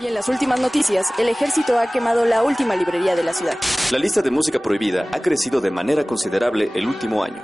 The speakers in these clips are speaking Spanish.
Y en las últimas noticias, el ejército ha quemado la última librería de la ciudad. La lista de música prohibida ha crecido de manera considerable el último año.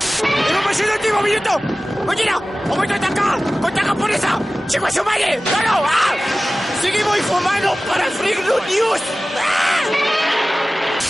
¡Seguimos informando para Freak News!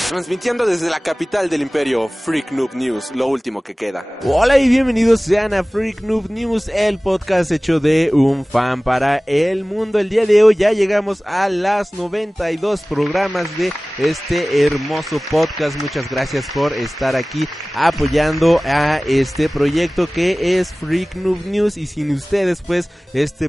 Transmitiendo desde la capital del imperio, Freak Noob News, lo último que queda. Hola y bienvenidos sean a Freak Noob News, el podcast hecho de un fan para el mundo. El día de hoy ya llegamos a las 92 programas de este hermoso podcast. Muchas gracias por estar aquí apoyando a este proyecto que es Freak Noob News y sin ustedes pues este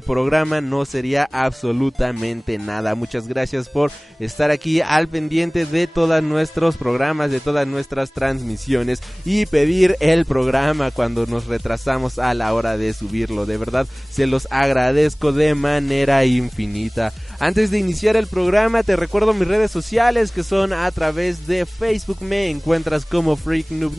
programa no sería absolutamente nada. Muchas gracias por estar aquí al pendiente de todas nuestras programas, de todas nuestras transmisiones y pedir el programa cuando nos retrasamos a la hora de subirlo. De verdad, se los agradezco de manera infinita. Antes de iniciar el programa, te recuerdo mis redes sociales que son a través de Facebook me encuentras como Freak Noob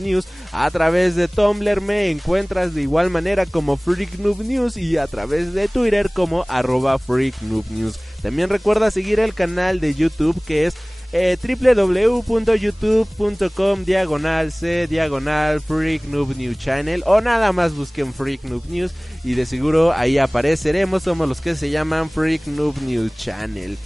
News, a través de Tumblr me encuentras de igual manera como Freak Noob News y a través de Twitter como arroba Freak Noob News. También recuerda seguir el canal de YouTube que es eh, www.youtube.com diagonal c diagonal Freak Noob News Channel o nada más busquen Freak Noob News y de seguro ahí apareceremos, somos los que se llaman Freak Noob News Channel.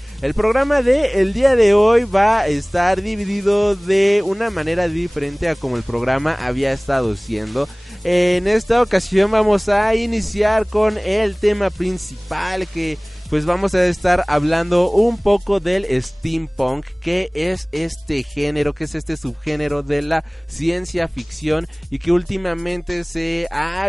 El programa de el día de hoy va a estar dividido de una manera diferente a como el programa había estado siendo. En esta ocasión vamos a iniciar con el tema principal que pues vamos a estar hablando un poco del steampunk, que es este género, que es este subgénero de la ciencia ficción y que últimamente se ha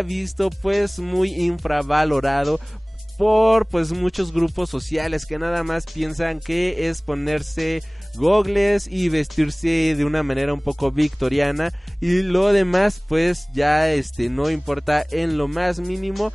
visto pues muy infravalorado por pues muchos grupos sociales que nada más piensan que es ponerse gogles y vestirse de una manera un poco victoriana y lo demás pues ya este no importa en lo más mínimo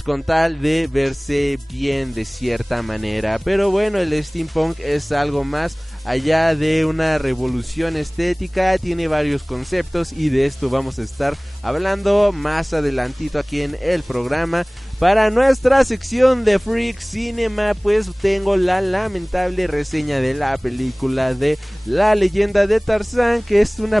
con tal de verse bien de cierta manera. Pero bueno, el steampunk es algo más allá de una revolución estética, tiene varios conceptos y de esto vamos a estar hablando más adelantito aquí en el programa. Para nuestra sección de Freak Cinema, pues tengo la lamentable reseña de la película de La leyenda de Tarzán, que es una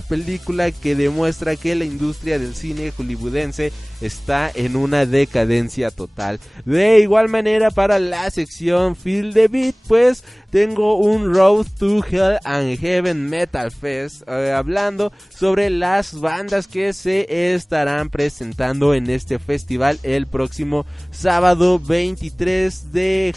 película que demuestra que la industria del cine hollywoodense está en una decadencia total. De igual manera, para la sección Feel the Beat, pues tengo un Road to Hell and Heaven Metal Fest eh, hablando sobre las bandas que se estarán presentando en este festival el próximo sábado 23 de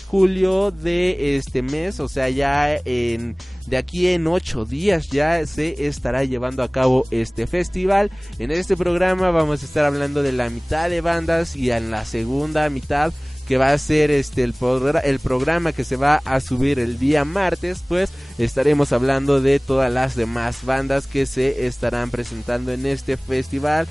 julio de este mes, o sea, ya en de aquí en 8 días ya se estará llevando a cabo este festival. En este programa vamos a estar hablando de la mitad de bandas y en la segunda mitad que va a ser este el, el programa que se va a subir el día martes, pues estaremos hablando de todas las demás bandas que se estarán presentando en este festival,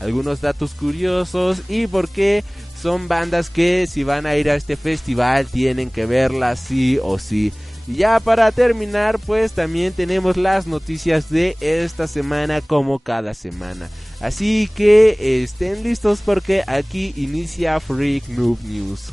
algunos datos curiosos y por qué son bandas que si van a ir a este festival tienen que verlas sí o sí. Y ya para terminar, pues también tenemos las noticias de esta semana como cada semana. Así que estén listos porque aquí inicia Freak Noob News.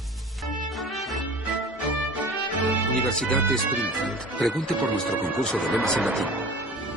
Universidad de Springfield. Pregunte por nuestro concurso de lemas en latín.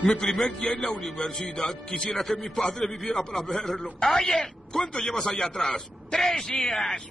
Mi primer día en la universidad. Quisiera que mi padre viviera para verlo. Oye, ¿Cuánto llevas ahí atrás? tres días.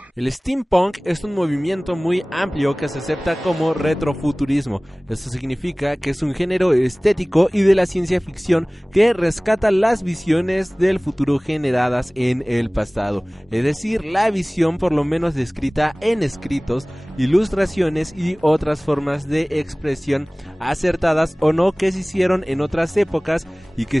El steampunk es un movimiento muy amplio que se acepta como retrofuturismo. Esto significa que es un género estético y de la ciencia ficción que rescata las visiones del futuro generadas en el pasado, es decir, la visión por lo menos descrita en escritos, ilustraciones y otras formas de expresión acertadas o no que se hicieron en otras épocas y que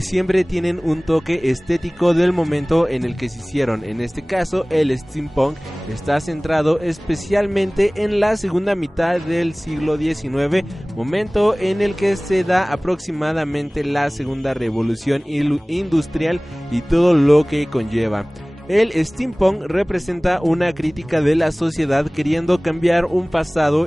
siempre tienen un toque estético del momento en el que se hicieron. En este caso, el steampunk está centrado especialmente en la segunda mitad del siglo XIX, momento en el que se da aproximadamente la segunda revolución industrial y todo lo que conlleva. El steampunk representa una crítica de la sociedad queriendo cambiar un pasado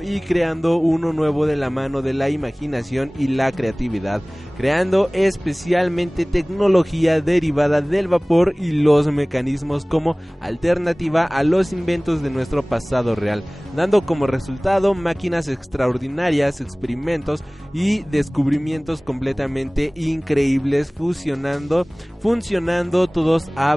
y creando uno nuevo de la mano de la imaginación y la creatividad, creando especialmente tecnología derivada del vapor y los mecanismos como alternativa a los inventos de nuestro pasado real, dando como resultado máquinas extraordinarias, experimentos y descubrimientos completamente increíbles fusionando, funcionando todos a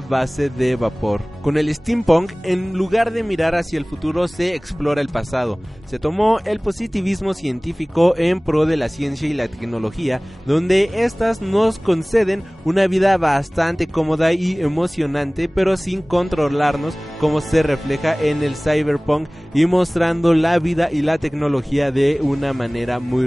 base de vapor con el steampunk, en lugar de mirar hacia el futuro, se explora el pasado. Se tomó el positivismo científico en pro de la ciencia y la tecnología, donde éstas nos conceden una vida bastante cómoda y emocionante, pero sin controlarnos, como se refleja en el cyberpunk y mostrando la vida y la tecnología de una manera muy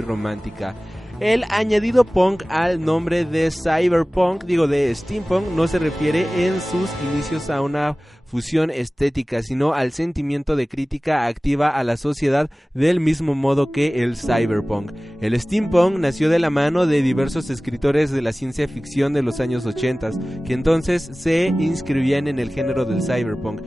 romántica. El añadido punk al nombre de cyberpunk, digo de steampunk, no se refiere en sus inicios a una fusión estética, sino al sentimiento de crítica activa a la sociedad del mismo modo que el cyberpunk. El steampunk nació de la mano de diversos escritores de la ciencia ficción de los años 80, que entonces se inscribían en el género del cyberpunk,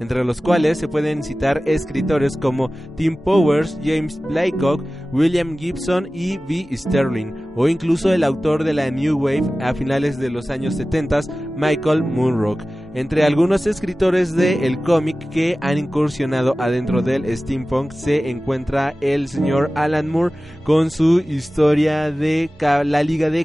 entre los cuales se pueden citar escritores como Tim Powers, James Blaycock, William Gibson y V. Sterling, o incluso el autor de la New Wave a finales de los años 70, Michael Moonrock entre algunos escritores de el cómic que han incursionado adentro del steampunk se encuentra el señor Alan Moore con su historia de la Liga de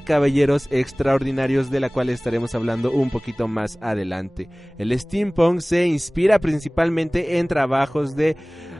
Caballeros Extraordinarios de la cual estaremos hablando un poquito más adelante. El steampunk se inspira principalmente en trabajos de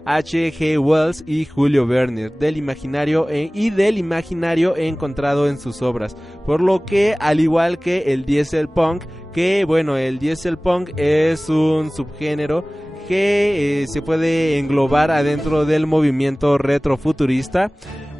H.G. Wells y Julio Verne del imaginario e, y del imaginario encontrado en sus obras, por lo que al igual que el diesel punk que bueno, el diesel punk es un subgénero que eh, se puede englobar adentro del movimiento retrofuturista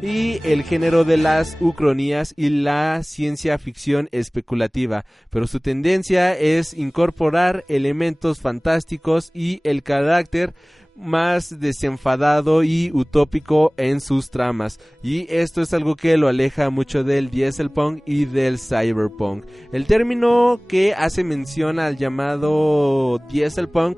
y el género de las ucronías y la ciencia ficción especulativa, pero su tendencia es incorporar elementos fantásticos y el carácter más desenfadado y utópico en sus tramas. Y esto es algo que lo aleja mucho del dieselpunk y del cyberpunk. El término que hace mención al llamado dieselpunk,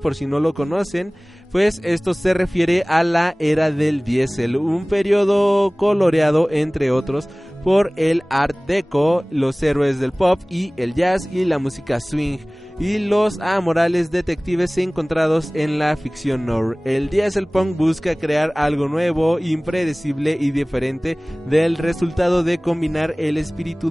por si no lo conocen, pues esto se refiere a la era del diésel, un periodo coloreado entre otros por el art deco, los héroes del pop y el jazz y la música swing y los amorales detectives encontrados en la ficción noir. El Dieselpunk busca crear algo nuevo, impredecible y diferente del resultado de combinar el espíritu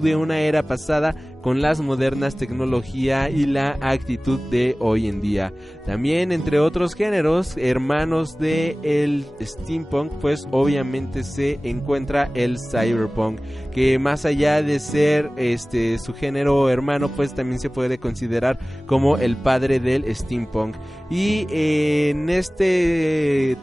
de una era pasada con las modernas tecnología y la actitud de hoy en día. También entre otros géneros hermanos de el steampunk, pues obviamente se encuentra el cyberpunk, que más allá de ser este su género hermano, pues también se puede considerar como el padre del steampunk. Y en este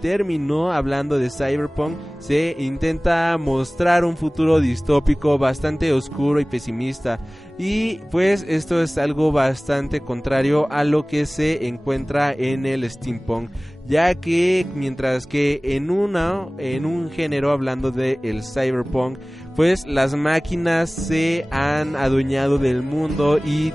término, hablando de cyberpunk, se intenta mostrar un futuro distópico bastante oscuro y pesimista. Y pues esto es algo bastante contrario a lo que se encuentra en el steampunk, ya que mientras que en una en un género hablando de el cyberpunk pues las máquinas se han adueñado del mundo y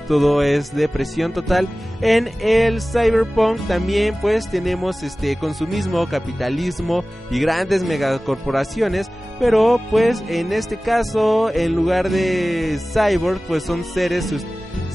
todo es depresión total. En el cyberpunk también pues tenemos este consumismo, capitalismo y grandes megacorporaciones, pero pues en este caso en lugar de cyborg pues son seres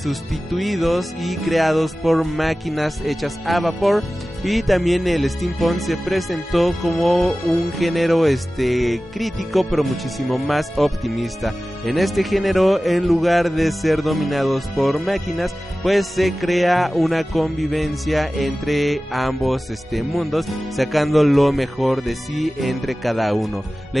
sustituidos y creados por máquinas hechas a vapor y también el steampunk se presentó como un género este crítico pero muchísimo más optimista. En este género en lugar de ser dominados por máquinas pues se crea una convivencia entre ambos este mundos sacando lo mejor de sí entre cada uno. La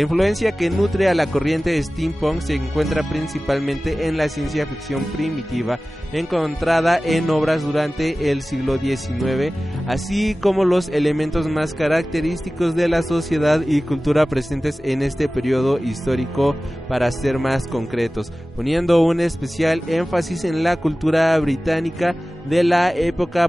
influencia que nutre a la corriente steampunk se encuentra principalmente en la ciencia ficción primitiva encontrada en obras durante el siglo XIX, así como los elementos más característicos de la sociedad y cultura presentes en este periodo histórico para ser más concretos, poniendo un especial énfasis en la cultura británica de la época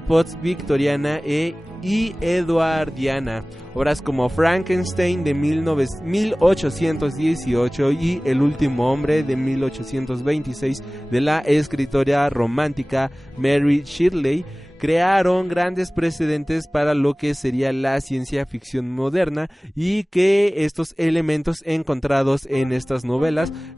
post-victoriana e y eduardiana. Obras como Frankenstein de 1818 y El último hombre de 1826 de la escritora romántica Mary Shirley crearon grandes precedentes para lo que sería la ciencia ficción moderna y que estos elementos encontrados en estas novelas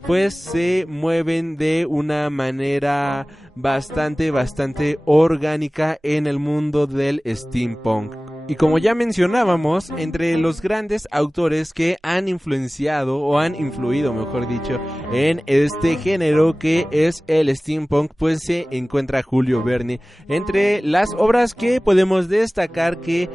pues se mueven de una manera bastante bastante orgánica en el mundo del steampunk. Y como ya mencionábamos, entre los grandes autores que han influenciado o han influido, mejor dicho, en este género que es el steampunk, pues se encuentra Julio Verne. Entre las obras que podemos destacar que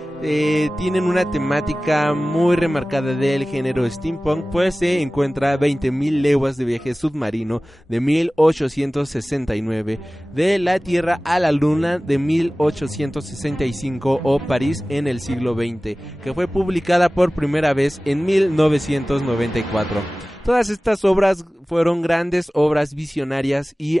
eh, tienen una temática muy remarcada del género steampunk, pues se encuentra 20.000 leguas de viaje submarino de 1869, de la Tierra a la Luna de 1865 o París en el siglo XX, que fue publicada por primera vez en 1994. Todas estas obras fueron grandes obras visionarias y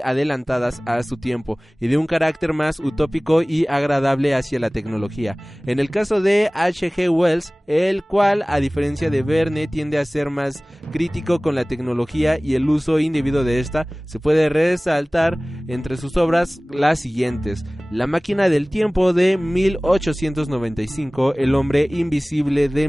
adelantadas a su tiempo, y de un carácter más utópico y agradable hacia la tecnología. En el caso de H.G. Wells, el cual, a diferencia de Verne, tiende a ser más crítico con la tecnología y el uso indebido de esta, se puede resaltar entre sus obras las siguientes. La máquina del tiempo de 1895, El hombre invisible de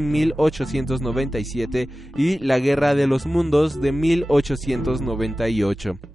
1897 y La guerra de los mundos de 1897.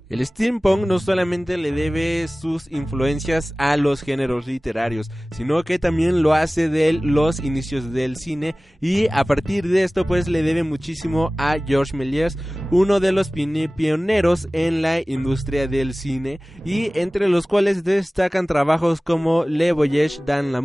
El steampunk no solamente le debe sus influencias a los géneros literarios, sino que también lo hace de los inicios del cine y a partir de esto pues le debe muchísimo a Georges Méliès, uno de los pioneros en la industria del cine y entre los cuales destacan trabajos como Le Voyage dans la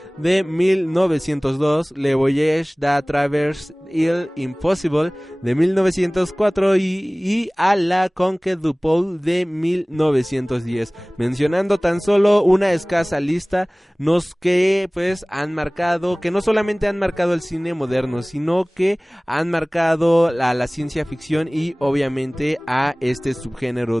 de 1902, Le Voyage da Travers il Impossible de 1904 y, y a la Conquête du de 1910, mencionando tan solo una escasa lista nos que pues han marcado, que no solamente han marcado el cine moderno, sino que han marcado a la ciencia ficción y obviamente a este subgénero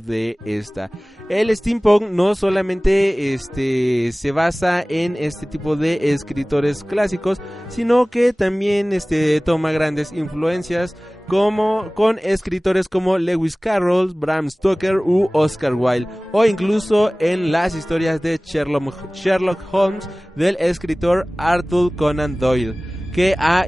de esta. El steampunk no solamente este se basa en este tipo de escritores clásicos, sino que también este toma grandes influencias como con escritores como Lewis Carroll, Bram Stoker u Oscar Wilde o incluso en las historias de Sherlock, Sherlock Holmes del escritor Arthur Conan Doyle que ha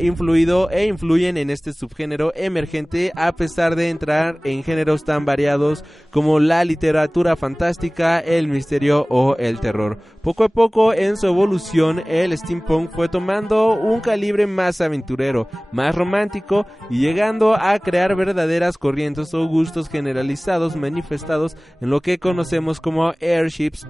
influido e influyen en este subgénero emergente a pesar de entrar en géneros tan variados como la literatura fantástica, el misterio o el terror. Poco a poco en su evolución el steampunk fue tomando un calibre más aventurero, más romántico y llegando a crear verdaderas corrientes o gustos generalizados manifestados en lo que conocemos como airships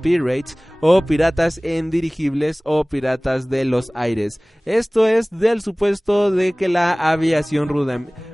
pirates o piratas en dirigibles o piratas de los aires. Esto es del supuesto de que la aviación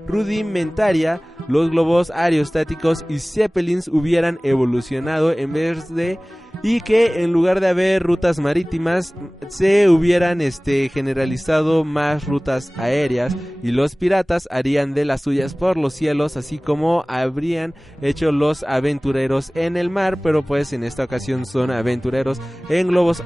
rudimentaria, los globos aerostáticos y zeppelins hubieran evolucionado en vez de y que en lugar de haber rutas marítimas se hubieran este generalizado más rutas aéreas y los piratas harían de las suyas por los cielos así como habrían hecho los aventureros en el mar pero pues en esta ocasión son aventureros en globos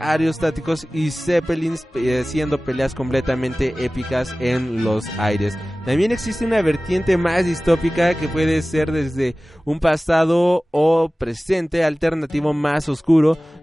aerostáticos y zeppelins siendo peleas completamente épicas en los aires. También existe una vertiente más distópica que puede ser desde un pasado o presente alternativo más oscuro,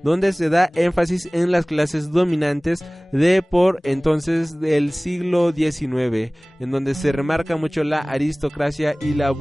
donde se da énfasis en las clases dominantes de por entonces del siglo XIX, en donde se remarca mucho la aristocracia y la,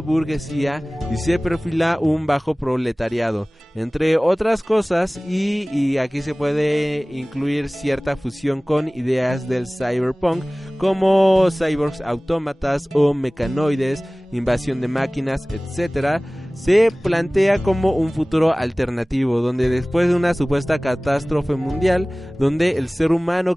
burguesía y se perfila un bajo proletariado, entre otras cosas, y, y aquí se puede incluir cierta fusión con ideas del cyberpunk, como cyborgs autómatas o mecanoides, invasión de máquinas, etc., se plantea como un futuro alternativo, donde después de una supuesta catástrofe mundial, donde el ser humano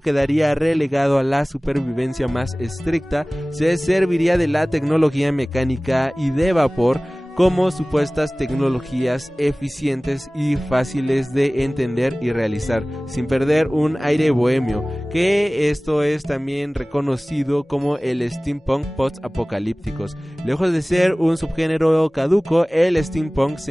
quedaría relegado a la supervivencia más estricta, se serviría de la tecnología mecánica y de vapor como supuestas tecnologías eficientes y fáciles de entender y realizar, sin perder un aire bohemio, que esto es también reconocido como el steampunk post-apocalípticos. Lejos de ser un subgénero caduco, el steampunk se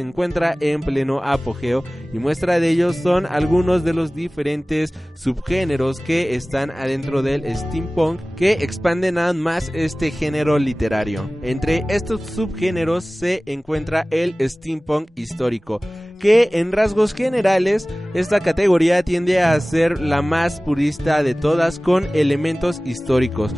encuentra en pleno apogeo y muestra de ellos son algunos de los diferentes subgéneros que están adentro del steampunk que expanden aún más este género literario. Entre estos subgéneros se encuentra el steampunk histórico, que en rasgos generales esta categoría tiende a ser la más purista de todas con elementos históricos,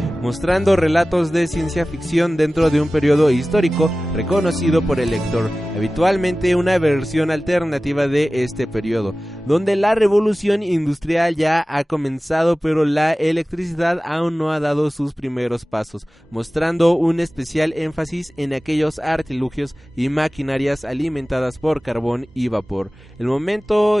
mostrando relatos de ciencia ficción dentro de un periodo histórico reconocido por el lector, habitualmente una versión alternativa de este periodo, donde la revolución industrial ya ha comenzado pero la electricidad aún no ha dado sus primeros pasos, mostrando un especial énfasis en aquellos artilugios y maquinarias alimentadas por carbón y vapor. El momento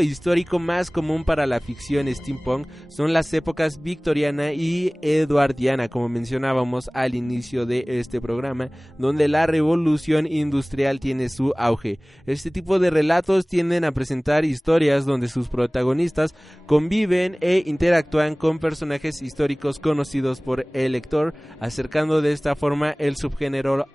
histórico más común para la ficción steampunk son las épocas victoriana y eduardiana, como mencionábamos al inicio de este programa, donde la revolución industrial tiene su auge. Este tipo de relatos tienden a presentar historias donde sus protagonistas conviven e interactúan con personajes históricos conocidos por el lector, acercando de esta forma el subgénero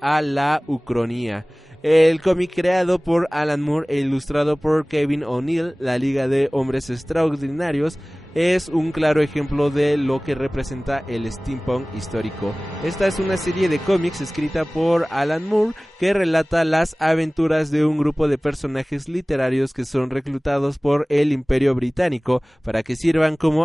a la ucronía. El cómic creado por Alan Moore e ilustrado por Kevin O'Neill, la Liga de Hombres Extraordinarios, es un claro ejemplo de lo que representa el steampunk histórico. Esta es una serie de cómics escrita por Alan Moore que relata las aventuras de un grupo de personajes literarios que son reclutados por el Imperio Británico para que sirvan como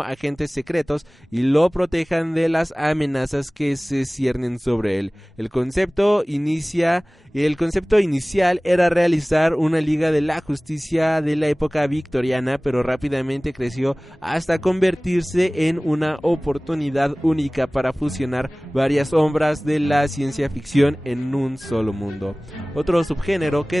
agentes secretos y lo protejan de las amenazas que se ciernen sobre él. El concepto inicia el concepto inicial era realizar una liga de la justicia de la época victoriana, pero rápidamente creció hasta convertirse en una oportunidad única para fusionar varias obras de la ciencia ficción en un solo mundo. Otro subgénero que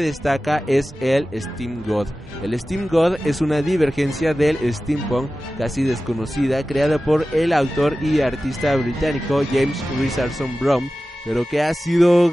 destaca es el Steam God. El Steam God es una divergencia del steampunk casi desconocida creada por el autor y artista británico James Richardson Brom, pero que ha sido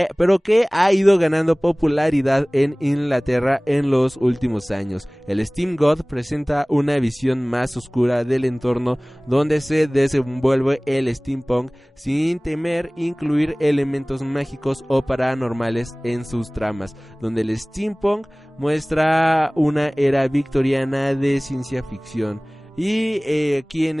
pero que ha ido ganando popularidad en Inglaterra en los últimos años. El Steam God presenta una visión más oscura del entorno donde se desenvuelve el steampunk sin temer incluir elementos mágicos o paranormales en sus tramas, donde el steampunk muestra una era victoriana de ciencia ficción y eh, aquí en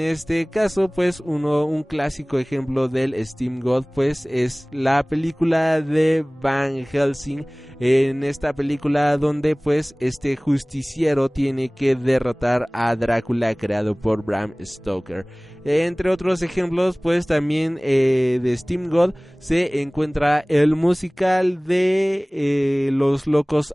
este caso, pues uno, un clásico ejemplo del Steam God, pues es la película de Van Helsing. En esta película donde pues este justiciero tiene que derrotar a Drácula creado por Bram Stoker. Entre otros ejemplos, pues también eh, de Steam God se encuentra el musical de eh, Los Locos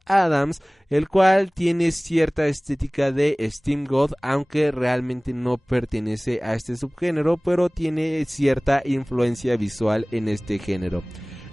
Adams, el cual tiene cierta estética de Steam God, aunque realmente no pertenece a este subgénero, pero tiene cierta influencia visual en este género.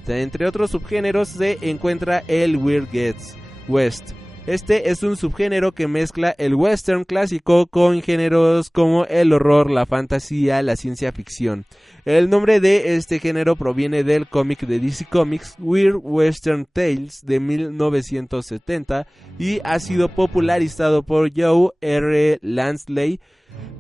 Entre otros subgéneros se encuentra el Weird Gets West este es un subgénero que mezcla el western clásico con géneros como el horror, la fantasía, la ciencia ficción. El nombre de este género proviene del cómic de DC Comics Weird Western Tales de 1970 y ha sido popularizado por Joe R. Lansley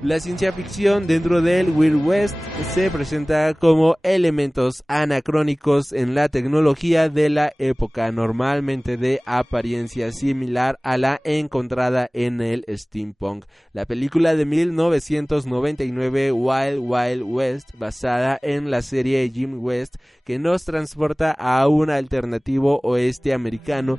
la ciencia ficción dentro del Weird West se presenta como elementos anacrónicos en la tecnología de la época, normalmente de apariencia similar a la encontrada en el steampunk. La película de 1999 Wild Wild West, basada en la serie Jim West, que nos transporta a un alternativo oeste americano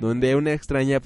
donde una extraña,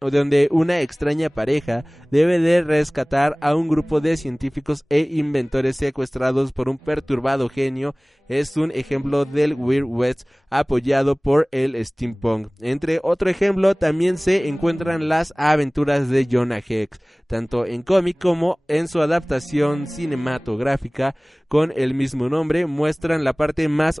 donde una extraña pareja debe de rescatar a un grupo de científicos e inventores secuestrados por un perturbado genio es un ejemplo del Weird West apoyado por el steampunk. Entre otro ejemplo también se encuentran las aventuras de Jonah Hex, tanto en cómic como en su adaptación cinematográfica con el mismo nombre, muestran la parte más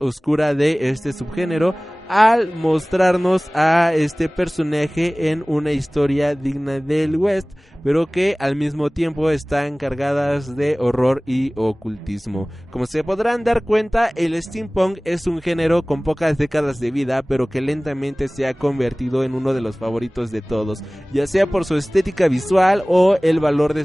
oscura de este subgénero al mostrarnos a este personaje en una historia digna del West, pero que al mismo tiempo están cargadas de horror y ocultismo. Como se podrán dar cuenta, el steampunk es un género con pocas décadas de vida, pero que lentamente se ha convertido en uno de los favoritos de todos, ya sea por su estética visual o el valor de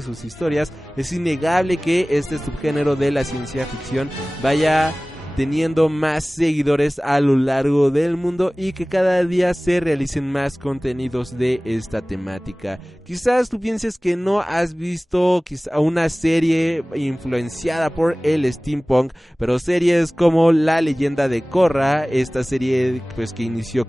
sus historias. Es innegable que este subgénero de la ciencia ficción vaya teniendo más seguidores a lo largo del mundo y que cada día se realicen más contenidos de esta temática. Quizás tú pienses que no has visto quizá una serie influenciada por el steampunk, pero series como La leyenda de Korra, esta serie pues que inició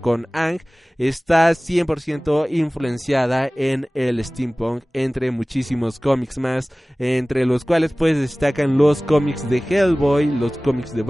con Ang, está 100% influenciada en el steampunk entre muchísimos cómics más, entre los cuales pues destacan los cómics de Hellboy, los cómics de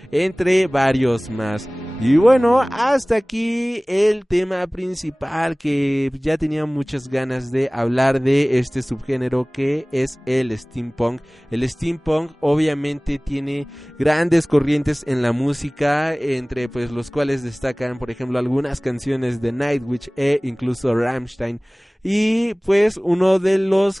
Entre varios más. Y bueno, hasta aquí el tema principal que ya tenía muchas ganas de hablar de este subgénero que es el steampunk. El steampunk obviamente tiene grandes corrientes en la música, entre pues los cuales destacan por ejemplo algunas canciones de Nightwish e incluso Rammstein. Y pues uno de los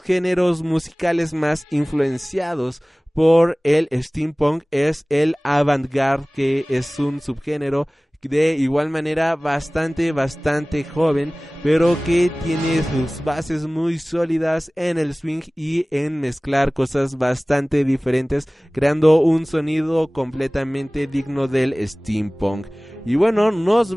géneros musicales más influenciados por el steampunk es el avant-garde que es un subgénero de igual manera bastante bastante joven pero que tiene sus bases muy sólidas en el swing y en mezclar cosas bastante diferentes creando un sonido completamente digno del steampunk y bueno nos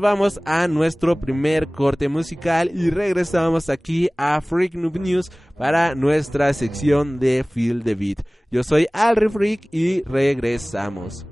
vamos a nuestro primer corte musical y regresamos aquí a Freak Noob News para nuestra sección de Feel the Beat. Yo soy Alri Freak y regresamos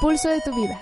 pulso de tu vida.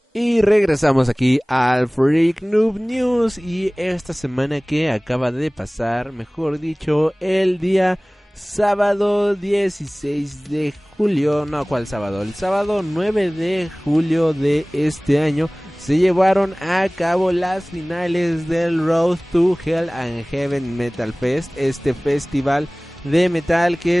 Y regresamos aquí al Freak Noob News y esta semana que acaba de pasar, mejor dicho, el día sábado 16 de julio, no, ¿cuál sábado? El sábado 9 de julio de este año se llevaron a cabo las finales del Road to Hell and Heaven Metal Fest, este festival de metal que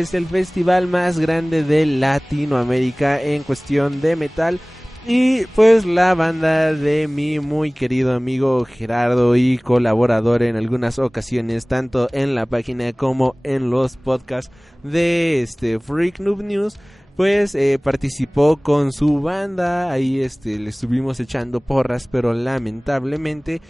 es el festival más grande de Latinoamérica en cuestión de metal. Y pues la banda de mi muy querido amigo Gerardo y colaborador en algunas ocasiones, tanto en la página como en los podcasts de este Freak Noob News, pues eh, participó con su banda, ahí este le estuvimos echando porras, pero lamentablemente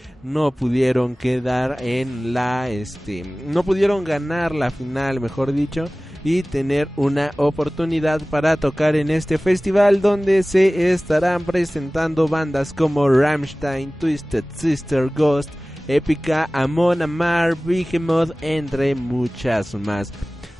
no pudieron quedar en la este no pudieron ganar la final, mejor dicho y tener una oportunidad para tocar en este festival donde se estarán presentando bandas como Rammstein, Twisted Sister, Ghost, Epica, Amon Amar, Behemoth, entre muchas más.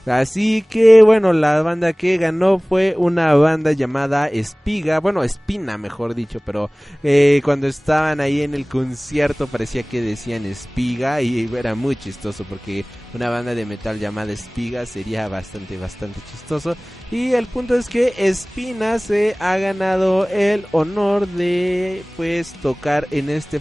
Así que bueno, la banda que ganó fue una banda llamada Espiga, bueno, Espina mejor dicho, pero eh, cuando estaban ahí en el concierto parecía que decían Espiga y era muy chistoso porque una banda de metal llamada Espiga sería bastante, bastante chistoso. Y el punto es que Espina se ha ganado el honor de pues tocar en este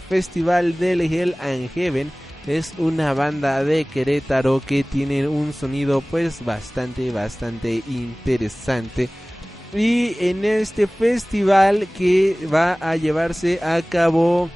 festival de Hell and Heaven es una banda de Querétaro que tiene un sonido pues bastante bastante interesante. Y en este festival que va a llevarse a cabo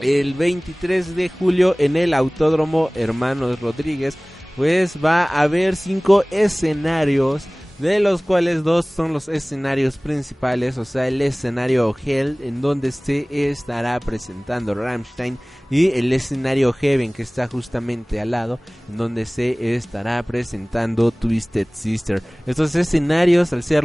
el 23 de julio en el Autódromo Hermanos Rodríguez pues va a haber cinco escenarios de los cuales dos son los escenarios principales, o sea, el escenario Hell, en donde se estará presentando Rammstein, y el escenario Heaven, que está justamente al lado, donde se estará presentando Twisted Sister. Estos escenarios, al ser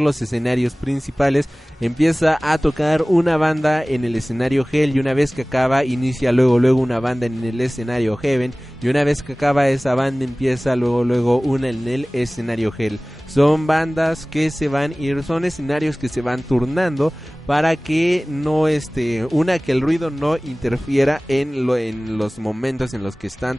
los escenarios principales, empieza a tocar una banda en el escenario Hell, y una vez que acaba, inicia luego, luego una banda en el escenario Heaven, y una vez que acaba esa banda, empieza luego, luego una en el escenario Hell. Son bandas que se van ir, son escenarios que se van turnando para que no este, una que el ruido no interfiera en, lo, en los momentos en los que están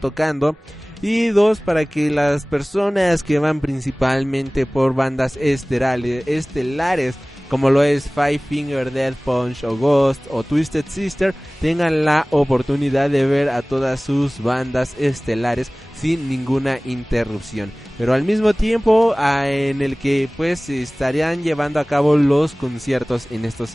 tocando. Y dos para que las personas que van principalmente por bandas estelares, estelares como lo es Five Finger Death Punch o Ghost o Twisted Sister, tengan la oportunidad de ver a todas sus bandas estelares sin ninguna interrupción. Pero al mismo tiempo en el que pues estarían llevando a cabo los conciertos en estos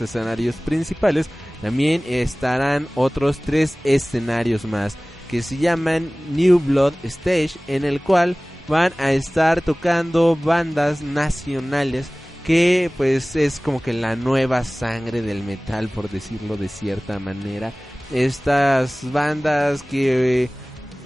escenarios principales, también estarán otros tres escenarios más que se llaman New Blood Stage en el cual van a estar tocando bandas nacionales que pues es como que la nueva sangre del metal por decirlo de cierta manera. Estas bandas que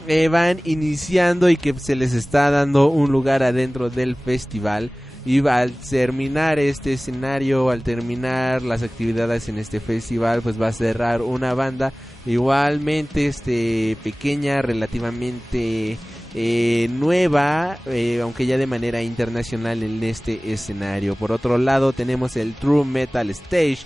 eh, van iniciando y que se les está dando un lugar adentro del festival. Y al terminar este escenario al terminar las actividades en este festival pues va a cerrar una banda igualmente este pequeña relativamente eh, nueva, eh, aunque ya de manera internacional en este escenario. Por otro lado tenemos el True Metal Stage,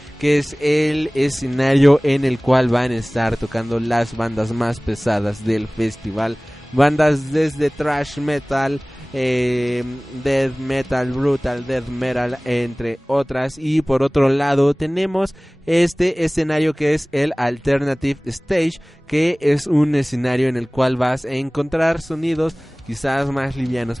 que es el escenario en el cual van a estar tocando las bandas más pesadas del festival. Bandas desde thrash metal, eh, death metal, brutal death metal, entre otras. Y por otro lado tenemos este escenario que es el Alternative Stage, que es un escenario en el cual vas a encontrar sonidos quizás más livianos,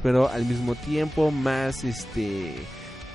pero al mismo tiempo más este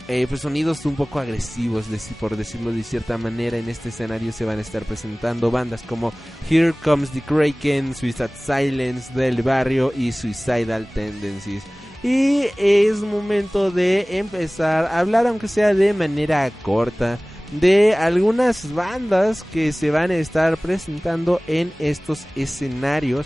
eh, pues sonidos un poco agresivos, por decirlo de cierta manera. En este escenario se van a estar presentando bandas como Here Comes the Kraken, Suicide Silence del barrio y Suicidal Tendencies. Y es momento de empezar a hablar, aunque sea de manera corta, de algunas bandas que se van a estar presentando en estos escenarios.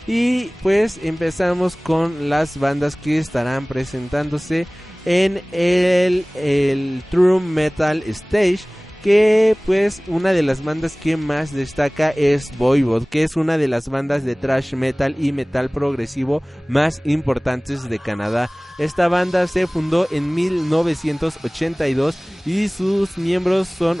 Y pues empezamos con las bandas que estarán presentándose en el, el True Metal Stage que pues una de las bandas que más destaca es Voivod, que es una de las bandas de thrash metal y metal progresivo más importantes de Canadá. Esta banda se fundó en 1982 y sus miembros son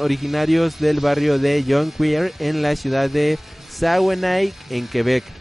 originarios del barrio de Queer en la ciudad de Saguenay en Quebec.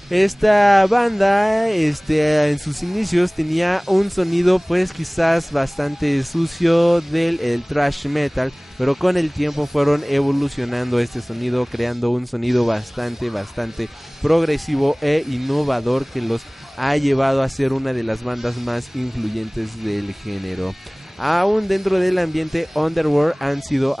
Esta banda, este, en sus inicios tenía un sonido, pues quizás bastante sucio del el thrash metal, pero con el tiempo fueron evolucionando este sonido, creando un sonido bastante, bastante progresivo e innovador que los ha llevado a ser una de las bandas más influyentes del género aún dentro del ambiente underworld han sido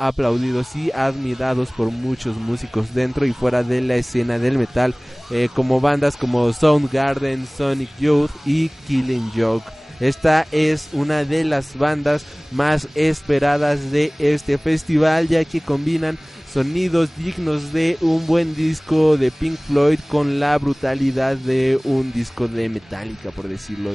aplaudidos y admirados por muchos músicos dentro y fuera de la escena del metal, eh, como bandas como Soundgarden, Sonic Youth y Killing Joke. Esta es una de las bandas más esperadas de este festival ya que combinan sonidos dignos de un buen disco de Pink Floyd con la brutalidad de un disco de Metallica, por decirlo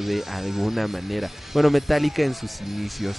de alguna manera. Bueno, Metallica en sus inicios.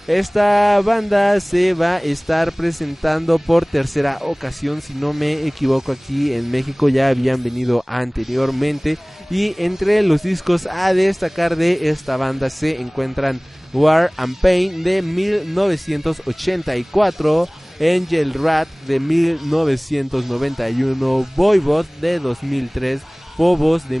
Esta banda se va a estar presentando por tercera ocasión, si no me equivoco, aquí en México ya habían venido anteriormente. Y entre los discos a destacar de esta banda se encuentran War and Pain de 1984, Angel Rat de 1991, Voivod de 2003, Phobos de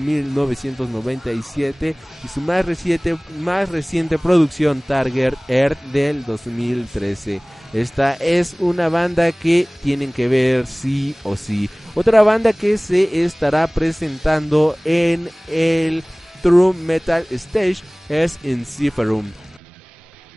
1997 y su más reciente, más reciente producción Target Earth del 2013. Esta es una banda que tienen que ver sí o sí. Otra banda que se estará presentando en el True Metal Stage es Enciferum.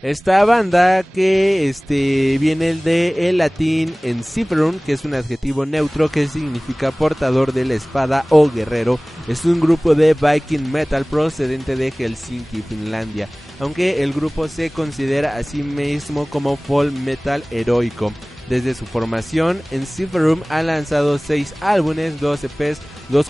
Esta banda que este viene de el latín enciferum, que es un adjetivo neutro que significa portador de la espada o guerrero, es un grupo de viking metal procedente de Helsinki, Finlandia, aunque el grupo se considera a sí mismo como folk metal heroico. Desde su formación, Enciferum ha lanzado 6 álbumes, 2 EPs, 2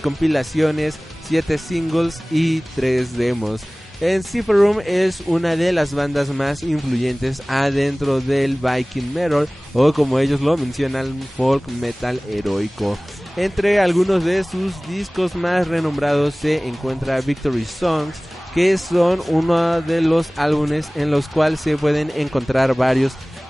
compilaciones, 7 singles y 3 demos. En Room es una de las bandas más influyentes adentro del Viking Metal o como ellos lo mencionan folk metal heroico. Entre algunos de sus discos más renombrados se encuentra Victory Songs, que son uno de los álbumes en los cuales se pueden encontrar varios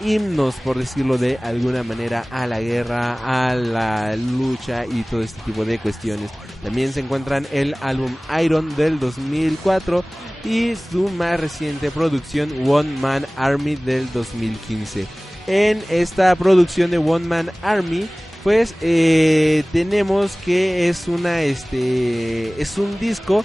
himnos, por decirlo de alguna manera, a la guerra, a la lucha y todo este tipo de cuestiones. También se encuentran el álbum Iron del 2004 y su más reciente producción One Man Army del 2015. En esta producción de One Man Army pues eh, tenemos que es una este es un disco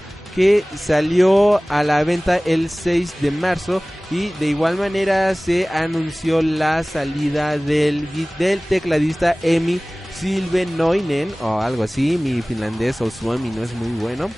que salió a la venta el 6 de marzo y de igual manera se anunció la salida del, del tecladista Emi Silvenoinen o algo así, mi finlandés o Suomi no es muy bueno.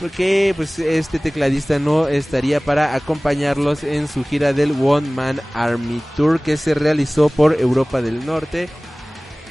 Porque pues este tecladista no estaría para acompañarlos en su gira del One Man Army Tour que se realizó por Europa del Norte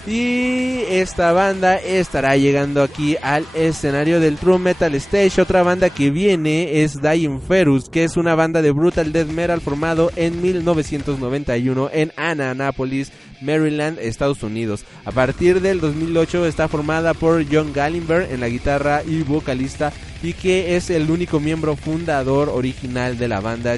y esta banda estará llegando aquí al escenario del True Metal Stage. Otra banda que viene es Dying Ferus, que es una banda de brutal death metal formado en 1991 en Annapolis, Maryland, Estados Unidos. A partir del 2008 está formada por John Gallenberg en la guitarra y vocalista y que es el único miembro fundador original de la banda,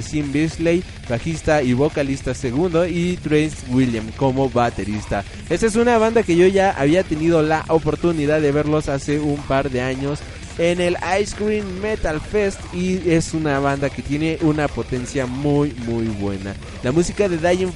Sim Beasley, bajista y vocalista segundo, y Trace William como baterista. Esta es una banda que yo ya había tenido la oportunidad de verlos hace un par de años en el Ice Cream Metal Fest y es una banda que tiene una potencia muy muy buena. La música de Dying,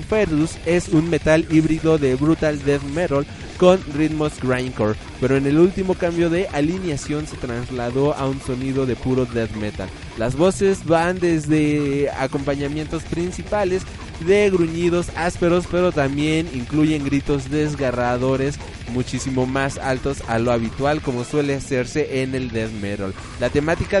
Ferus es un metal híbrido de brutal death metal con ritmos grindcore, pero en el último cambio de alineación se trasladó a un sonido de puro death metal. Las voces van desde acompañamientos principales de gruñidos ásperos, pero también incluyen gritos desgarradores muchísimo más altos a lo habitual como suele hacerse en el death metal. La temática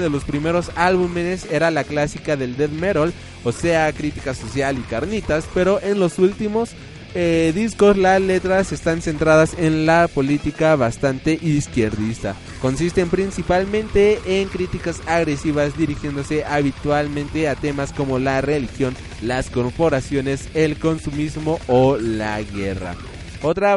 de los primeros álbumes era la clásica del death metal, o sea, crítica social y carnitas, pero en los últimos eh, discos las letras están centradas en la política bastante izquierdista. Consisten principalmente en críticas agresivas dirigiéndose habitualmente a temas como la religión, las corporaciones, el consumismo o la guerra. Otra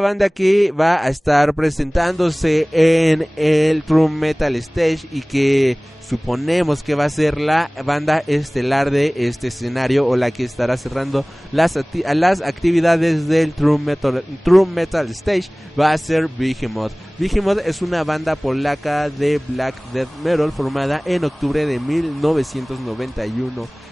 banda que va a estar presentándose en el True Metal Stage y que suponemos que va a ser la banda estelar de este escenario o la que estará cerrando las, las actividades del True Metal, True Metal Stage va a ser Behemoth. Behemoth es una banda polaca de black death metal formada en octubre de 1991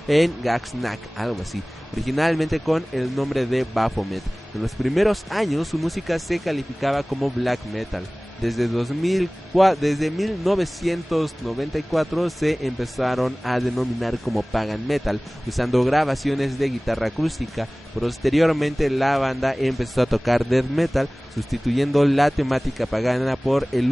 en Gaxnack, algo así originalmente con el nombre de Baphomet. En los primeros años su música se calificaba como black metal. Desde, 2004, desde 1994 se empezaron a denominar como pagan metal, usando grabaciones de guitarra acústica. Posteriormente la banda empezó a tocar death metal, sustituyendo la temática pagana por el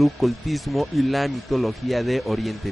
ocultismo y la mitología de Oriente,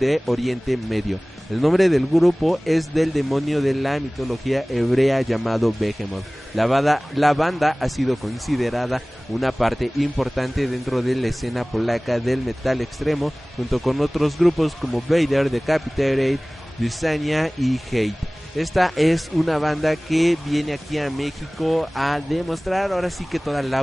de Oriente Medio. El nombre del grupo es del demonio de la mitología hebrea llamado Behemoth. La la banda ha sido considerada una parte importante dentro de la escena polaca del metal extremo, junto con otros grupos como Vader, Decapitated, Dysania y Hate. Esta es una banda que viene aquí a México a demostrar ahora sí que toda la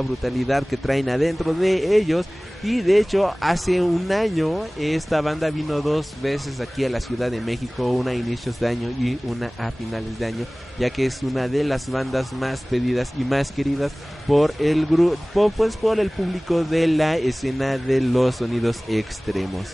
brutalidad que traen adentro de ellos. Y de hecho hace un año esta banda vino dos veces aquí a la Ciudad de México, una a inicios de año y una a finales de año, ya que es una de las bandas más pedidas y más queridas por el grupo, pues por el público de la escena de los sonidos extremos.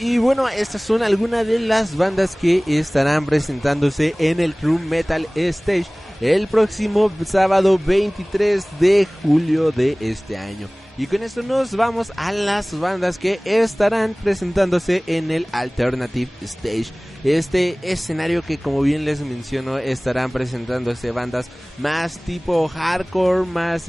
Y bueno, estas son algunas de las bandas que estarán presentándose en el True Metal Stage el próximo sábado 23 de julio de este año. Y con esto nos vamos a las bandas que estarán presentándose en el Alternative Stage. Este escenario que como bien les menciono estarán presentándose bandas más tipo hardcore, más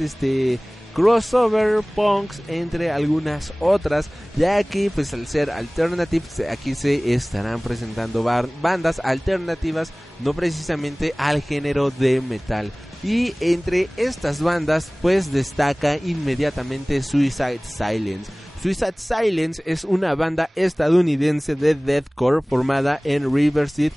este crossover punks entre algunas otras ya que pues al ser alternative aquí se estarán presentando bandas alternativas no precisamente al género de metal. Y entre estas bandas pues destaca inmediatamente Suicide Silence Suicide Silence es una banda estadounidense de deathcore formada en Riverside,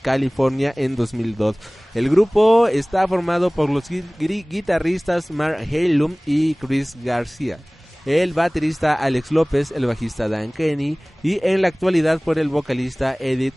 California en 2002. El grupo está formado por los guitarristas Mark Halum y Chris García, el baterista Alex López, el bajista Dan Kenny y en la actualidad por el vocalista Edith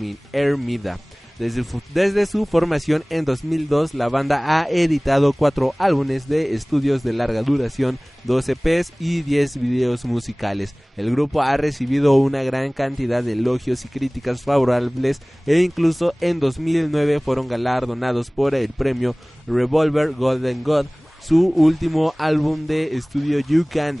Hermida. Desde, su formación en 2002, la banda ha editado cuatro álbumes de estudios de larga duración, 12 EPs y 10 videos musicales. El grupo ha recibido una gran cantidad de elogios y críticas favorables e incluso en 2009 fueron galardonados por el premio Revolver Golden God su último álbum de estudio You Can't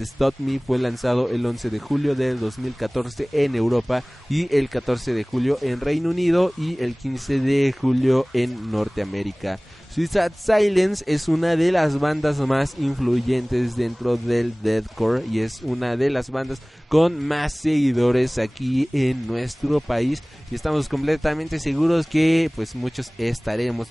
Stop Me fue lanzado el 11 de julio del 2014 en Europa y el 14 de julio en Reino Unido y el 15 de julio en Norteamérica. Suicide Silence es una de las bandas más influyentes dentro del deathcore y es una de las bandas con más seguidores aquí en nuestro país. Y estamos completamente seguros que pues muchos estaremos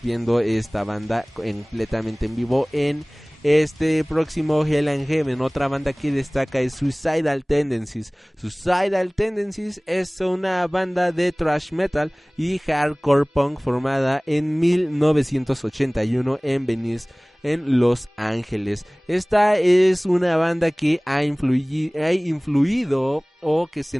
viendo esta banda completamente en vivo en este próximo Hell and Heaven. Otra banda que destaca es Suicidal Tendencies. Suicidal Tendencies es una banda de thrash metal y hardcore punk formada en 1981 en Venice en Los Ángeles. Esta es una banda que ha, ha influido o que se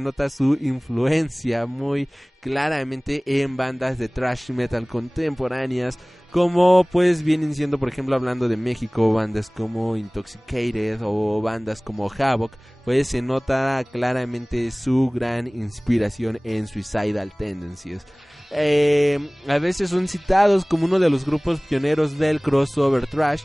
nota su influencia muy claramente en bandas de thrash metal contemporáneas como pues vienen siendo por ejemplo hablando de México bandas como Intoxicated o bandas como Havoc pues se nota claramente su gran inspiración en Suicidal Tendencies eh, a veces son citados como uno de los grupos pioneros del crossover thrash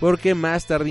porque más tarde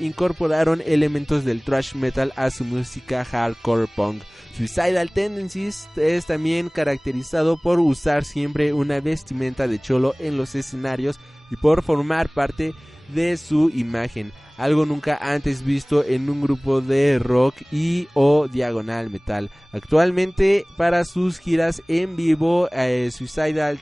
incorporaron elementos del thrash metal a su música hardcore punk. Suicidal Tendencies es también caracterizado por usar siempre una vestimenta de cholo en los escenarios y por formar parte de su imagen. Algo nunca antes visto en un grupo de rock y o diagonal metal. Actualmente para sus giras en vivo eh, Suicidal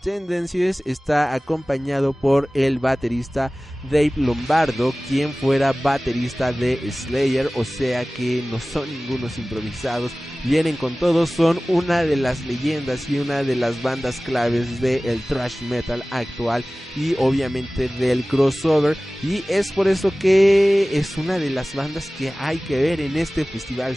Tendencies está acompañado por el baterista Dave Lombardo, quien fuera baterista de Slayer, o sea que no son ningunos improvisados, vienen con todos, son una de las leyendas y una de las bandas claves del thrash metal actual y obviamente del crossover y es por eso es una de las bandas que hay que ver en este festival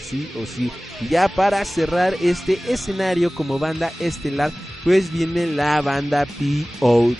sí o sí. Y ya para cerrar este escenario como banda estelar pues viene la banda POD.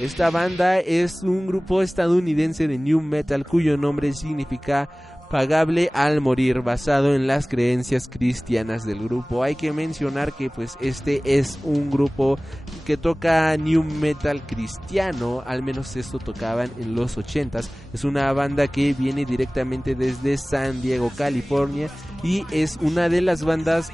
Esta banda es un grupo estadounidense de new metal cuyo nombre significa pagable al morir basado en las creencias cristianas del grupo. Hay que mencionar que pues este es un grupo que toca new metal cristiano, al menos esto tocaban en los 80s. Es una banda que viene directamente desde San Diego, California y es una de las bandas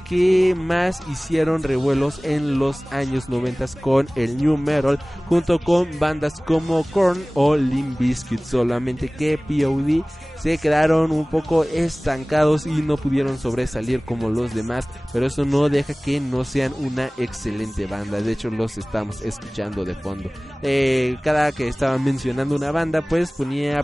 que más hicieron revuelos en los años 90 con el new metal junto con bandas como Korn o Limp Bizkit, solamente que POD se quedaron un poco estancados y no pudieron sobresalir como los demás, pero eso no deja que no sean una excelente banda, de hecho los estamos escuchando de fondo. Eh, cada que estaban mencionando una banda, pues ponía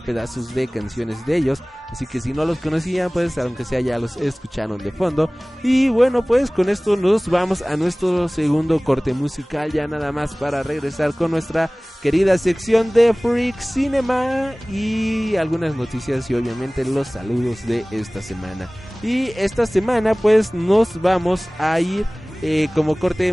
pedazos de canciones de ellos, así que si no los conocían, pues aunque sea ya los escucharon de fondo. Y bueno, pues con esto nos vamos a nuestro segundo corte musical, ya nada más para regresar con nuestra querida sección de Freak Cinema y algunas noticias y obviamente los saludos de esta semana. Y esta semana pues nos vamos a ir eh, como corte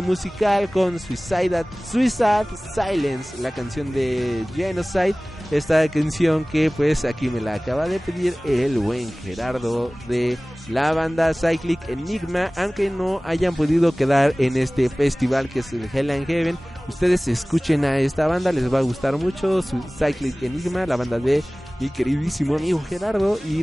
musical con Suicide, Suicide Silence, la canción de Genocide. Esta canción que pues aquí me la acaba de pedir el buen Gerardo de la banda Cyclic Enigma, aunque no hayan podido quedar en este festival que es el Hell and Heaven. Ustedes escuchen a esta banda, les va a gustar mucho. Cyclic Enigma, la banda de mi queridísimo amigo Gerardo. Y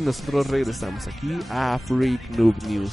nosotros regresamos aquí a Freak Noob News.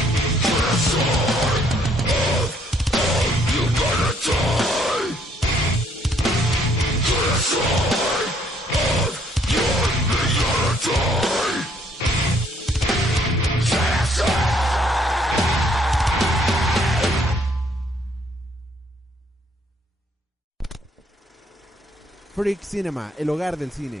Cinema, el hogar del cine.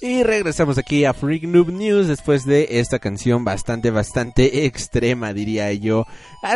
Y regresamos aquí a Freak Noob News después de esta canción bastante, bastante extrema, diría yo.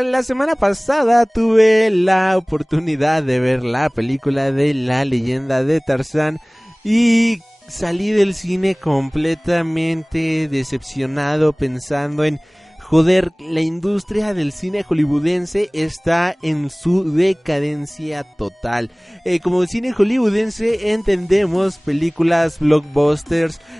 La semana pasada tuve la oportunidad de ver la película de la leyenda de Tarzán y salí del cine completamente decepcionado pensando en Joder, la industria del cine hollywoodense está en su decadencia total. Eh, como cine hollywoodense entendemos películas blockbusters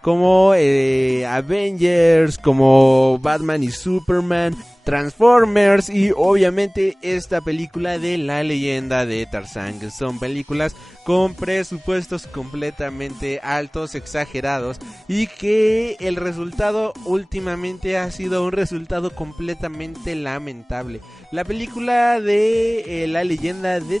como eh, Avengers, como Batman y Superman, Transformers y obviamente esta película de la leyenda de Tarzán, que son películas con presupuestos completamente altos, exagerados y que el resultado últimamente ha sido un resultado completamente lamentable. La película de eh, la leyenda de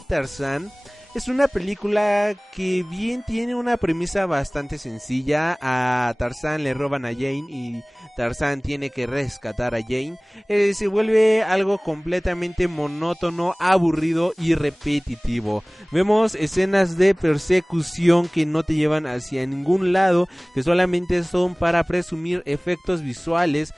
Tarzán es una película que bien tiene una premisa bastante sencilla. A Tarzán le roban a Jane y Tarzán tiene que rescatar a Jane. Eh, se vuelve algo completamente monótono, aburrido y repetitivo. Vemos escenas de persecución que no te llevan hacia ningún lado, que solamente son para presumir efectos visuales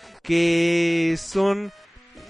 que son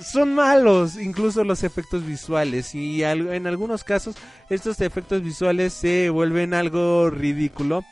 son malos, incluso los efectos visuales. Y en algunos casos estos efectos visuales se vuelven algo ridículo.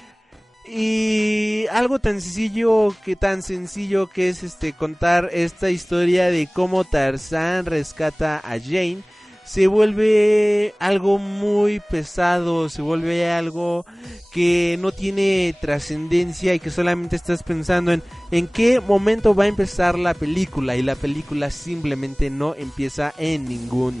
Y algo tan sencillo que tan sencillo que es este contar esta historia de cómo Tarzan rescata a Jane se vuelve algo muy pesado, se vuelve algo que no tiene trascendencia y que solamente estás pensando en en qué momento va a empezar la película y la película simplemente no empieza en ningún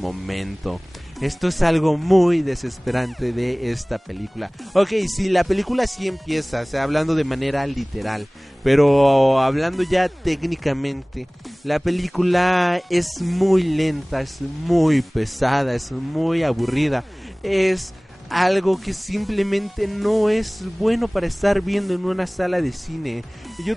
momento. Esto es algo muy desesperante de esta película. Ok, si la película sí empieza, o sea, hablando de manera literal, pero hablando ya técnicamente, la película es muy lenta, es muy pesada, es muy aburrida, es algo que simplemente no es bueno para estar viendo en una sala de cine. Yo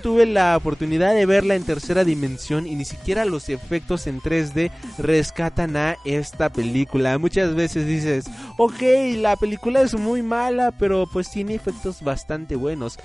tuve la oportunidad de verla en tercera dimensión y ni siquiera los efectos en 3D rescatan a esta película. Muchas veces dices, ok, la película es muy mala, pero pues tiene efectos bastante buenos.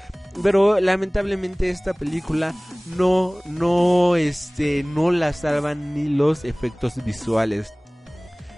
Pero lamentablemente esta película no, no, este, no la salvan ni los efectos visuales.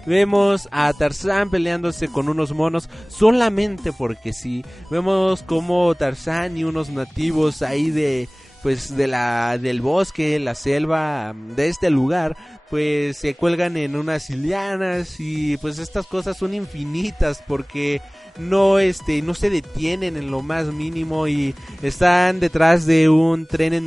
Vemos a Tarzán peleándose con unos monos solamente porque sí. Vemos como Tarzán y unos nativos ahí de pues de la del bosque, la selva de este lugar, pues se cuelgan en unas lianas y pues estas cosas son infinitas porque no este no se detienen en lo más mínimo y están detrás de un tren en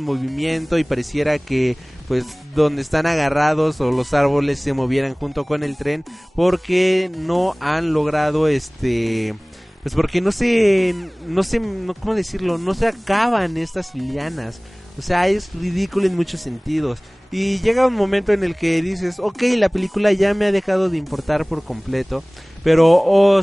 movimiento y pareciera que pues donde están agarrados o los árboles se movieran junto con el tren porque no han logrado este pues porque no se no se no, cómo decirlo no se acaban estas lianas. O sea es ridículo en muchos sentidos. Y llega un momento en el que dices ok la película ya me ha dejado de importar por completo pero oh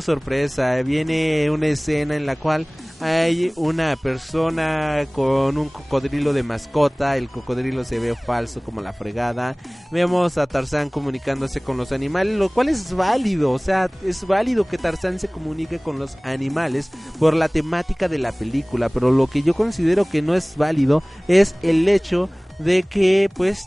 sorpresa viene una escena en la cual hay una persona con un cocodrilo de mascota, el cocodrilo se ve falso como la fregada. Vemos a Tarzán comunicándose con los animales, lo cual es válido, o sea, es válido que Tarzán se comunique con los animales por la temática de la película, pero lo que yo considero que no es válido es el hecho de que pues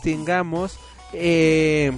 tengamos eh,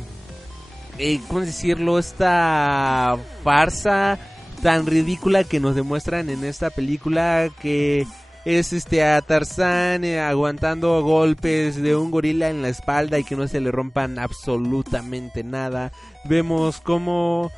eh ¿cómo decirlo? esta farsa tan ridícula que nos demuestran en esta película que es este a Tarzán eh, aguantando golpes de un gorila en la espalda y que no se le rompan absolutamente nada. Vemos como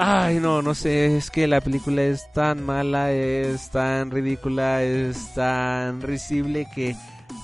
Ay, no, no sé, es que la película es tan mala, es tan ridícula, es tan risible que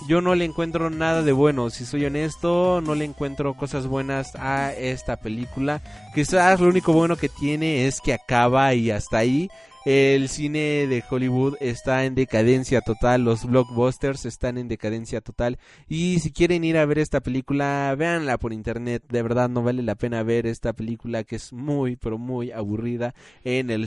yo no le encuentro nada de bueno. Si soy honesto, no le encuentro cosas buenas a esta película. Quizás lo único bueno que tiene es que acaba y hasta ahí. El cine de Hollywood está en decadencia total, los blockbusters están en decadencia total y si quieren ir a ver esta película, véanla por internet, de verdad no vale la pena ver esta película que es muy pero muy aburrida en el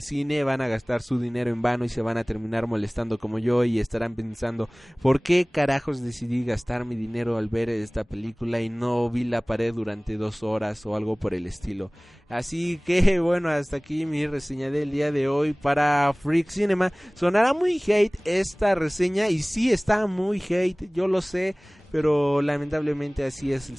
cine, van a gastar su dinero en vano y se van a terminar molestando como yo y estarán pensando, ¿por qué carajos decidí gastar mi dinero al ver esta película y no vi la pared durante dos horas o algo por el estilo? Así que bueno, hasta aquí mi reseña del día de hoy para Freak Cinema. Sonará muy hate esta reseña y sí está muy hate, yo lo sé. Pero lamentablemente así es el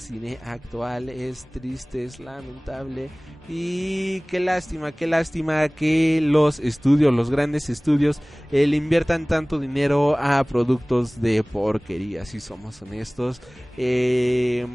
cine actual, es triste, es lamentable y qué lástima, qué lástima que los estudios, los grandes estudios, eh, le inviertan tanto dinero a productos de porquería, si somos honestos. Eh,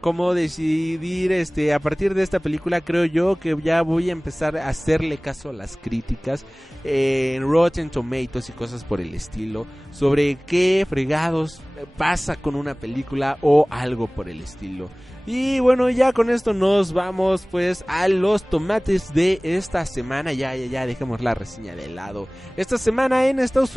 cómo decidir este a partir de esta película creo yo que ya voy a empezar a hacerle caso a las críticas en Rotten Tomatoes y cosas por el estilo sobre qué fregados pasa con una película o algo por el estilo y bueno, ya con esto nos vamos pues a los tomates de esta semana. Ya, ya, ya, dejemos la reseña de lado. Esta semana en Estados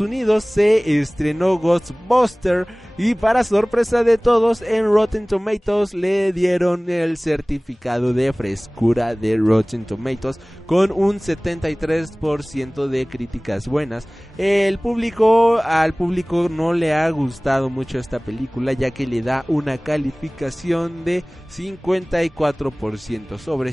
Unidos se estrenó Ghostbuster y para sorpresa de todos en Rotten Tomatoes le dieron el certificado de frescura de Rotten Tomatoes con un 73% de críticas buenas. El público, al público no le ha gustado mucho esta película ya que le da una calificación de 54% sobre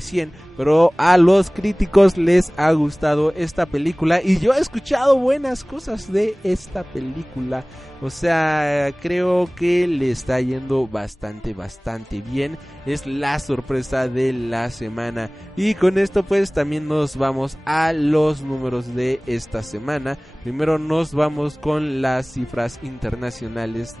100, pero a los críticos les ha gustado esta película y yo he escuchado buenas cosas de esta película. O sea, creo que le está yendo bastante, bastante bien. Es la sorpresa de la semana. Y con esto pues también nos vamos a los números de esta semana. Primero nos vamos con las cifras internacionales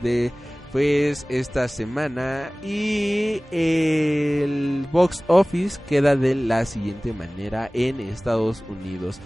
de pues esta semana y el box office queda de la siguiente manera en Estados Unidos.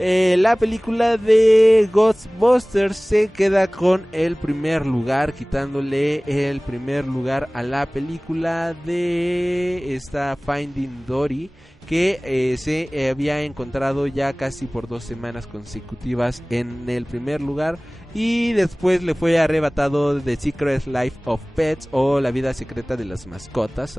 Eh, la película de Ghostbusters se queda con el primer lugar, quitándole el primer lugar a la película de esta Finding Dory, que eh, se había encontrado ya casi por dos semanas consecutivas en el primer lugar y después le fue arrebatado The Secret Life of Pets o La vida secreta de las mascotas,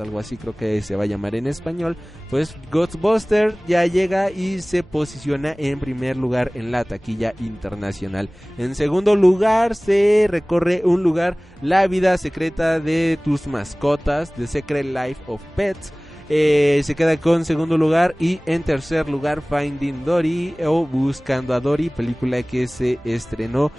algo así creo que se va a llamar en español. Pues Ghostbuster ya llega y se posiciona en primer lugar en la taquilla internacional. En segundo lugar se recorre un lugar La vida secreta de tus mascotas, The Secret Life of Pets. Eh, se queda con segundo lugar y en tercer lugar Finding Dory o Buscando a Dory, película que se estrenó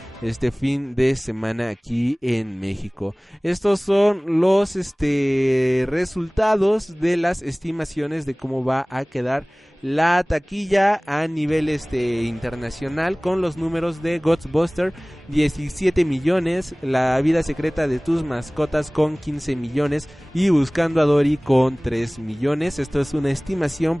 este fin de semana aquí en México. Estos son los este, resultados de las estimaciones de cómo va a quedar la taquilla a nivel este internacional con los números de Ghostbuster 17 millones, La vida secreta de tus mascotas con 15 millones y Buscando a Dory con 3 millones. Esto es una estimación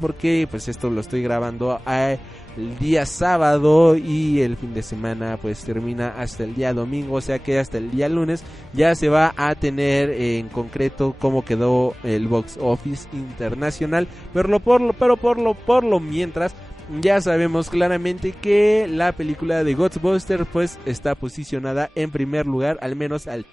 porque pues esto lo estoy grabando a el día sábado y el fin de semana pues termina hasta el día domingo, o sea que hasta el día lunes ya se va a tener en concreto cómo quedó el box office internacional, pero lo por lo pero por lo por lo mientras ya sabemos claramente que la película de Ghostbusters pues está posicionada en primer lugar, al menos al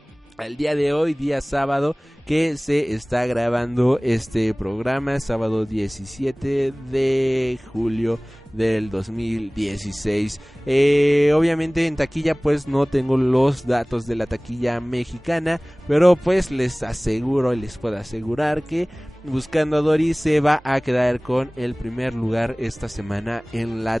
al día de hoy, día sábado, que se está grabando este programa, sábado 17 de julio del 2016. Eh, obviamente en taquilla pues no tengo los datos de la taquilla mexicana, pero pues les aseguro, les puedo asegurar que Buscando a Dory se va a quedar con el primer lugar esta semana en la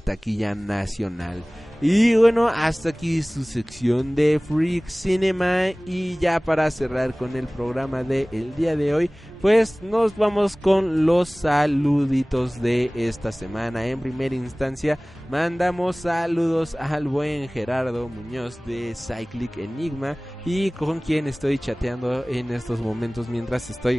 taquilla nacional. Y bueno, hasta aquí su sección de Freak Cinema. Y ya para cerrar con el programa de el día de hoy, pues nos vamos con los saluditos de esta semana. En primera instancia, mandamos saludos al buen Gerardo Muñoz de Cyclic Enigma y con quien estoy chateando en estos momentos mientras estoy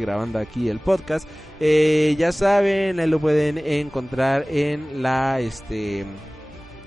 grabando aquí el podcast. Eh, ya saben, ahí lo pueden encontrar en la este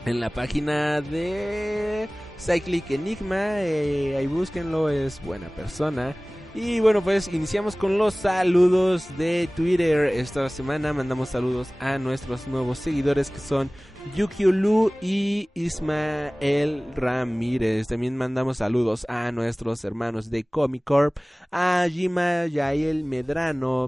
en la página de Cyclic Enigma. Eh, ahí búsquenlo, es buena persona. Y bueno, pues iniciamos con los saludos de Twitter. Esta semana mandamos saludos a nuestros nuevos seguidores que son Yukiulu y Ismael Ramírez. También mandamos saludos a nuestros hermanos de Comic Corp, a Jima Yael Medrano.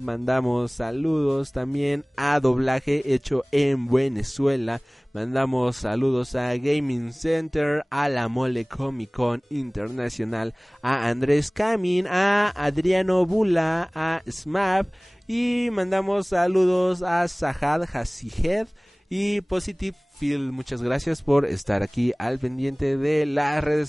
Mandamos saludos también a Doblaje Hecho en Venezuela. Mandamos saludos a Gaming Center, a la Mole Comic Con Internacional, a Andrés Camin, a Adriano Bula, a SMAP y mandamos saludos a Sahad Hasihed y Positive Feel. Muchas gracias por estar aquí al pendiente de las redes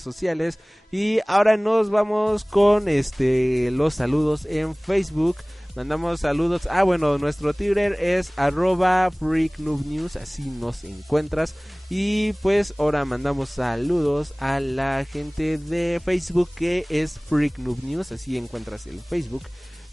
sociales. Y ahora nos vamos con este los saludos en Facebook. Mandamos saludos. Ah, bueno, nuestro Twitter es arroba News, así nos encuentras. Y pues ahora mandamos saludos a la gente de Facebook que es Freak Noob News, así encuentras el Facebook.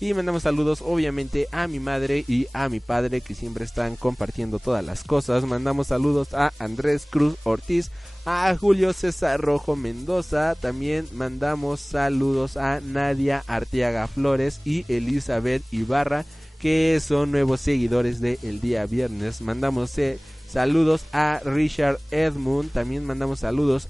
Y mandamos saludos obviamente a mi madre y a mi padre que siempre están compartiendo todas las cosas. Mandamos saludos a Andrés Cruz Ortiz, a Julio César Rojo Mendoza. También mandamos saludos a Nadia Arteaga Flores y Elizabeth Ibarra, que son nuevos seguidores de El Día Viernes. Mandamos eh, saludos a Richard Edmund. También mandamos saludos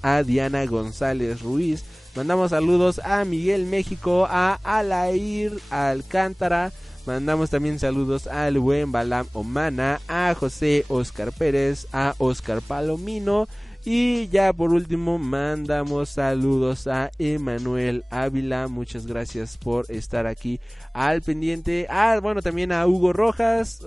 a Diana González Ruiz. Mandamos saludos a Miguel México, a Alair Alcántara. Mandamos también saludos al buen Balam Omana, a José Oscar Pérez, a Oscar Palomino y ya por último mandamos saludos a Emanuel Ávila. Muchas gracias por estar aquí al pendiente. Ah, bueno, también a Hugo Rojas,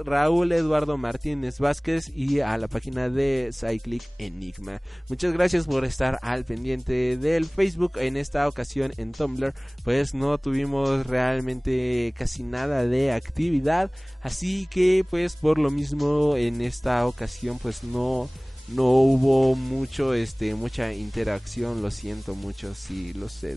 Raúl Eduardo Martínez Vázquez y a la página de Cyclic Enigma. Muchas gracias por estar al pendiente del Facebook. En esta ocasión en Tumblr pues no tuvimos realmente casi nada de actividad. Así que pues por lo mismo en esta ocasión pues no no hubo mucho este mucha interacción lo siento mucho si los he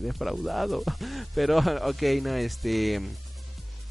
defraudado pero ok no este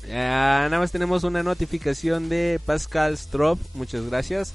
nada más tenemos una notificación de Pascal Strop muchas gracias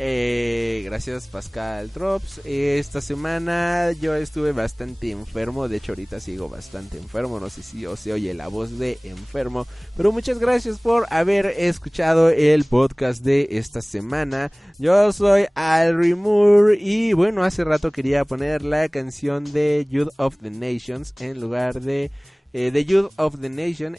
eh, gracias Pascal Drops. esta semana yo estuve bastante enfermo. De hecho ahorita sigo bastante enfermo. No sé si o se oye la voz de enfermo. Pero muchas gracias por haber escuchado el podcast de esta semana. Yo soy Al Moore. Y bueno, hace rato quería poner la canción de Youth of the Nations en lugar de eh, The Youth of the Nation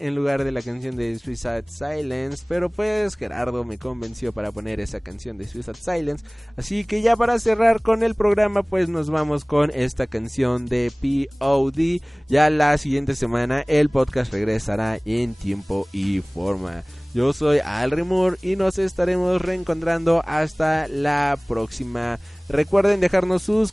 en lugar de la canción de Suicide Silence. Pero pues Gerardo me convenció para poner esa canción de Suicide Silence. Así que ya para cerrar con el programa pues nos vamos con esta canción de POD. Ya la siguiente semana el podcast regresará en tiempo y forma. Yo soy Al Remur y nos estaremos reencontrando hasta la próxima. Recuerden dejarnos sus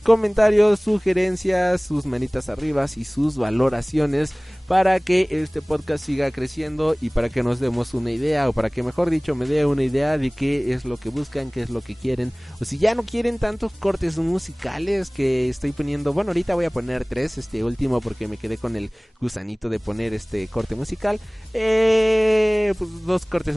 comentarios, sugerencias, sus manitas arriba y sus valoraciones para que este podcast siga creciendo y para que nos demos una idea o para que mejor dicho me dé una idea de qué es lo que buscan, qué es lo que quieren o si ya no quieren tantos cortes musicales que estoy poniendo, bueno ahorita voy a poner tres, este último porque me quedé con el gusanito de poner este corte musical, eh, pues dos cortes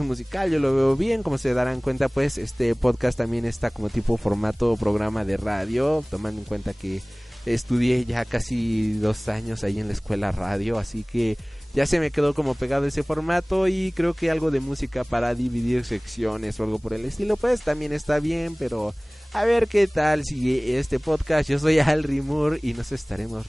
musical, yo lo veo bien, como se darán cuenta pues este podcast también está como tipo formato programa de radio, tomando en cuenta que estudié ya casi dos años ahí en la escuela radio, así que ya se me quedó como pegado ese formato y creo que algo de música para dividir secciones o algo por el estilo, pues también está bien, pero a ver qué tal sigue este podcast. Yo soy Al Rimur y nos estaremos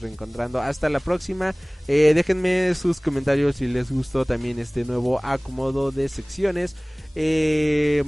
reencontrando. Hasta la próxima. Eh, déjenme sus comentarios si les gustó también este nuevo acomodo de secciones. Eh,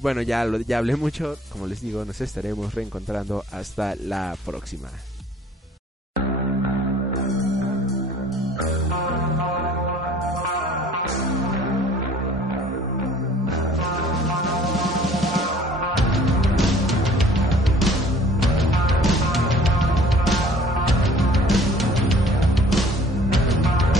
bueno, ya, ya hablé mucho. Como les digo, nos estaremos reencontrando. Hasta la próxima.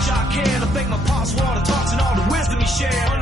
Much I cared. I thank my pops for all the talks and all the wisdom he shared.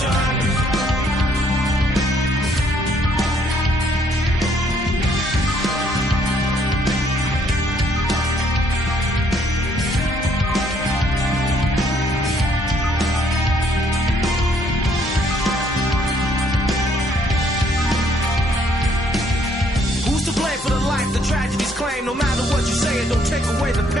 don't take away the pain.